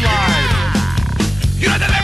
Live. You know the